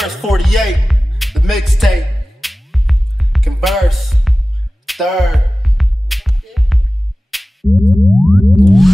First 48, the mixtape. Converse, third.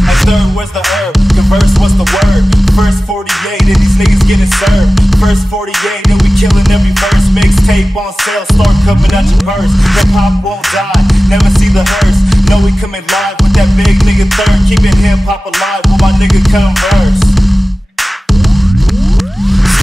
Hey, third, where's the herb? Converse, what's the word? First 48, and these niggas getting served. First 48, and we killing every verse. Mixtape on sale, start coming out your purse. Hip hop won't die, never see the hearse. Know we coming live with that big nigga third. Keeping hip hop alive with my nigga Converse.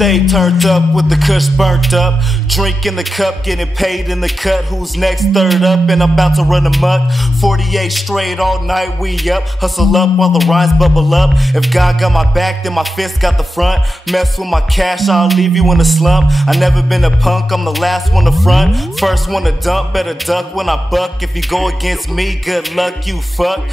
Stay turned up with the kush burnt up. Drink in the cup, getting paid in the cut. Who's next? Third up, and I'm about to run amok. 48 straight all night, we up. Hustle up while the rhymes bubble up. If God got my back, then my fist got the front. Mess with my cash, I'll leave you in a slump. I never been a punk, I'm the last one to front. First one to dump, better duck when I buck. If you go against me, good luck, you fuck.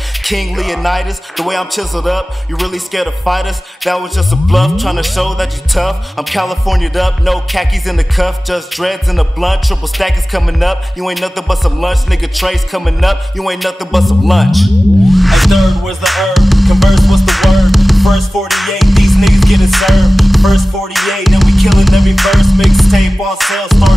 King Leonidas, the way I'm chiseled up, you really scared to fight us? That was just a bluff, trying to show that you tough. I'm California'd up, no khakis in the cuff, just dreads in the blunt. Triple Staccx is coming up. You ain't nothing but some lunch, nigga. Trace coming up. You ain't nothing but some lunch. Hey, third, where's the herb? Converse, what's the word? First 48, these niggas getting served. First 48, and we killing every verse. Mixtape on sale, start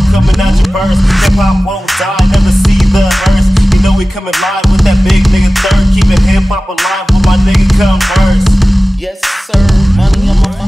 coming out your purse. Hip hop won't die, never see the hearse. You know we coming live with that big nigga third. Keeping hip hop alive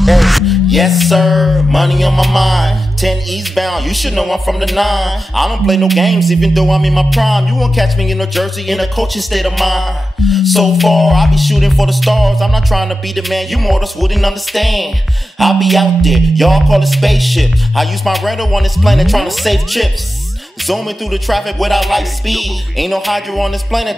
Hey, yes, sir. Money on my mind. 10 eastbound. You should know I'm from the nine. I don't play no games, even though I'm in my prime. You won't catch me in New Jersey in a coaching state of mind. So far, I be shooting for the stars. I'm not trying to be the man you mortals wouldn't understand. I'll be out there. Y'all call it spaceship. I use my radar on this planet trying to save chips. Zooming through the traffic without light speed. Ain't no hydro on this planet,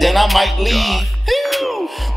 then I might leave.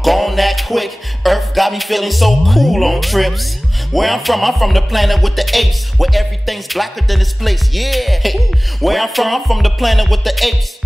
Gone that quick. Earth got me feeling so cool on trips. Where I'm from, I'm from the planet with the apes, where everything's blacker than this place. Yeah. Hey. Where I'm from, I'm from the planet with the apes.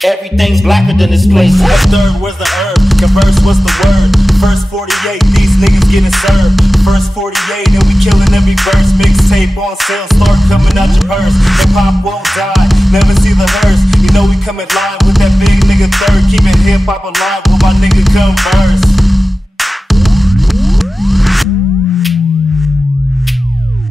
Everything's blacker than this place. What's third? Where's the herb? Converse, what's the word? First 48, these niggas getting served. First 48, and we killing every verse. Mixtape on sale, start coming out your purse. Hip hop won't die, never see the hearse. You know we coming live with that big nigga third. Keeping hip hop alive with my nigga Converse.